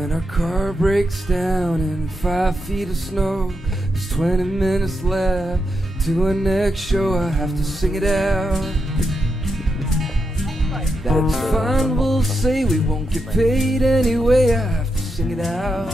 When our car breaks down in five feet of snow, there's 20 minutes left to our next show. I have to sing it out. That's fine, we'll say we won't get paid anyway. I have to sing it out.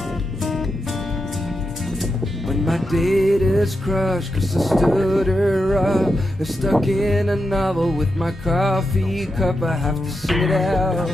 When my date is crushed, cause I stood her up. I'm stuck in a novel with my coffee cup. I have to sing it out.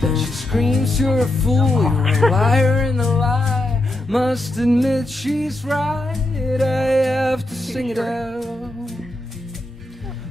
Then she screams, You're a fool, you're a liar and a lie. Must admit she's right, I have to sing it out.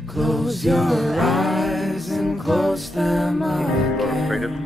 Close your eyes and close them again.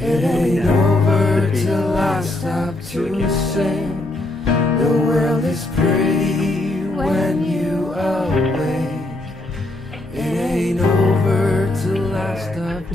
It ain't over till I stop to sing. The world is pretty when you awake.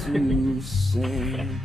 To sing.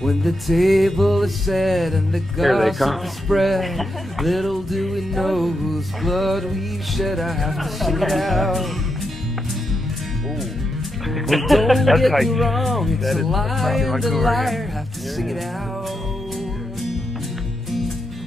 When the table is set and the gossip is spread, little do we know whose blood we've shed. I have to sing it out. Well, don't get like- me wrong, it's a lie and a liar. Have to sing it out.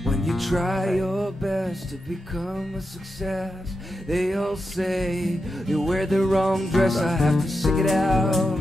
When you try your best to become a success, they all say you wear the wrong dress. I have to sing it out.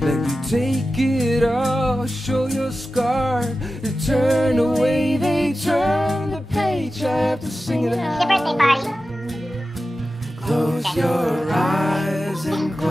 Let you take it off, show your scar. You turn away, they turn the page. I have to sing it out. birthday party. Close your eyes and close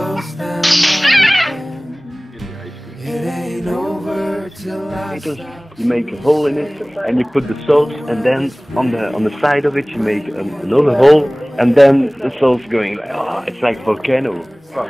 till I Because stop. you make a hole in it and you put the sauce and then on the on the side of it you make an, another hole and then the sauce going like oh, it's like volcano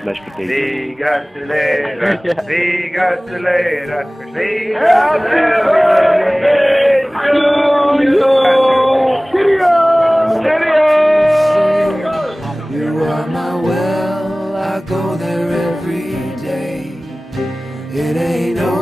mashed potato. Vigastelera, Vigastelera, Vigastelera. You are my well, I go there every day. It ain't over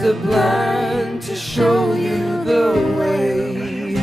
the blind to show you the way.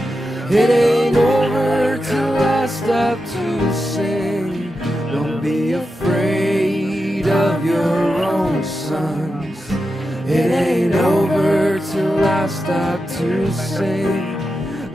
It ain't over till I stop to sing. Don't be afraid of your own sons. It ain't over till I stop to sing.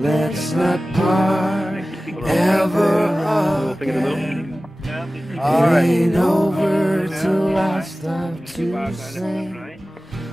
Let's not part ever again. It ain't over till I stop to sing.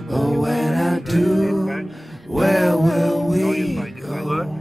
Oh, when I do, where will we go?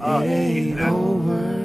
It ain't over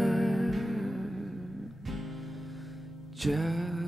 just